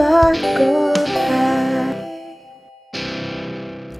Sparkle High.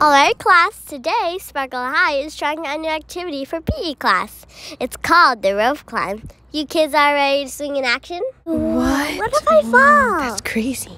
All right, class. Today, Sparkle High is trying a new activity for PE class. It's called the rope climb. You kids are ready to swing in action? What? What if I fall? That's crazy.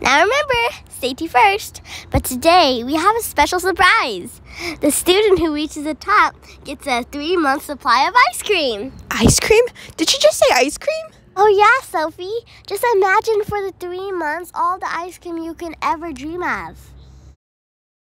Now remember, safety first. But today we have a special surprise. The student who reaches the top gets a three month supply of ice cream. Ice cream? Did you just say ice cream? Oh, yeah, Sophie. Just imagine for the three months all the ice cream you can ever dream of.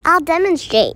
I'll demonstrate.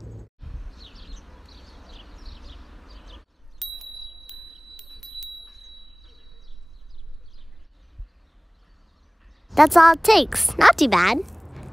That's all it takes. Not too bad.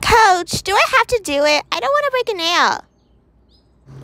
Coach, do I have to do it? I don't want to break a nail.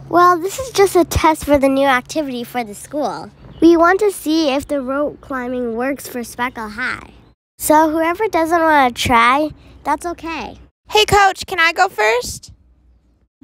Well, this is just a test for the new activity for the school. We want to see if the rope climbing works for Sparkle High. So whoever doesn't want to try, that's okay. Hey, Coach, can I go first?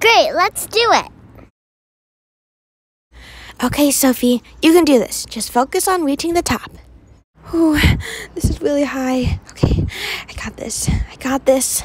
Great, let's do it. Okay, Sophie, you can do this. Just focus on reaching the top. Ooh, this is really high. Okay, I got this. I got this.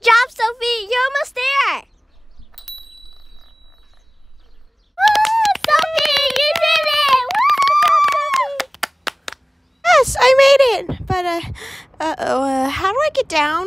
Job, Sophie, you're almost there. Woo, Sophie, you did it! Woo! Yes, I made it. But uh, uh oh, how do I get down?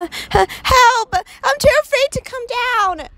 Help! I'm too afraid to come down.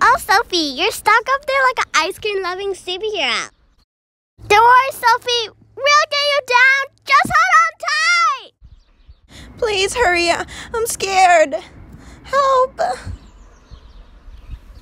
Oh, Sophie, you're stuck up there like an ice cream loving superhero. Don't worry, Sophie. We'll get you down. Just hold on tight. Please hurry. I'm scared. Help.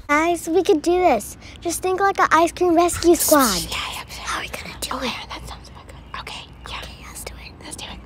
Guys, we could do this. Just think like an ice cream rescue squad. Yeah, yeah. How are we gonna do it? yeah, that sounds really good. Okay, yeah, Okay, let's do it. let's do it.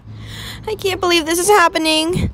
I can't believe this is happening.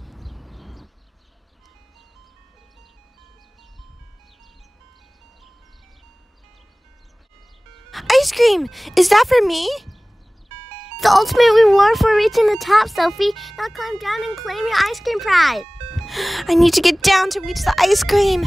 Ice cream! Is that for me? The ultimate reward for reaching the top, Sophie. Now climb down and claim your ice cream prize. I need to get down to reach the ice cream.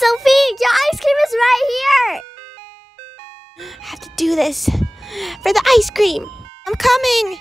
Sophie. Your ice cream is right here. I have to do this for the ice cream. I'm coming.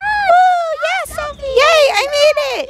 Oh, Woo! Yes, Sophie! Yay! I made it!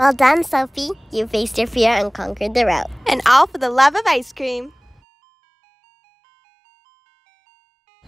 Well done, Sophie. You faced your fear and conquered the route. And all for the love of ice cream.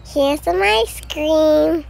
Here's some ice cream.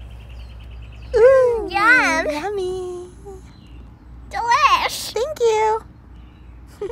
Yummy. Delish. Thank you.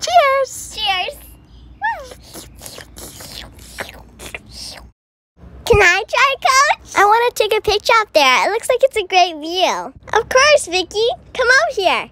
Cheers. Cheers. Can I try, Coach? I want to take a picture up there. It looks like it's a great view. Of course, Vicky. Come out here.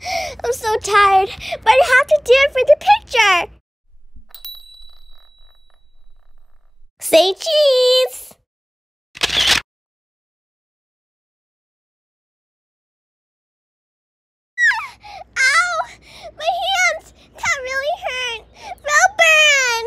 I'm so tired, but I have to do it for the picture. Say cheese. Ow! My hands! That really hurt. They'll burn.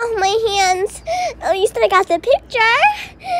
Oh, my hands. At least I got the picture.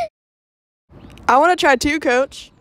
I want to try too, Coach.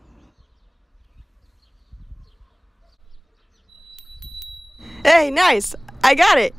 Hey, nice. I got it.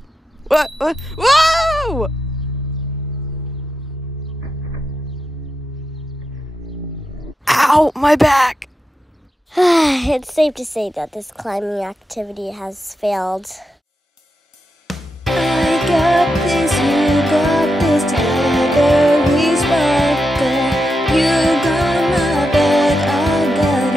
What? what? Whoa! Ow, my back. it's safe to say that this climbing activity has failed.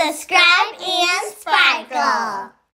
Subscribe, and sparkle.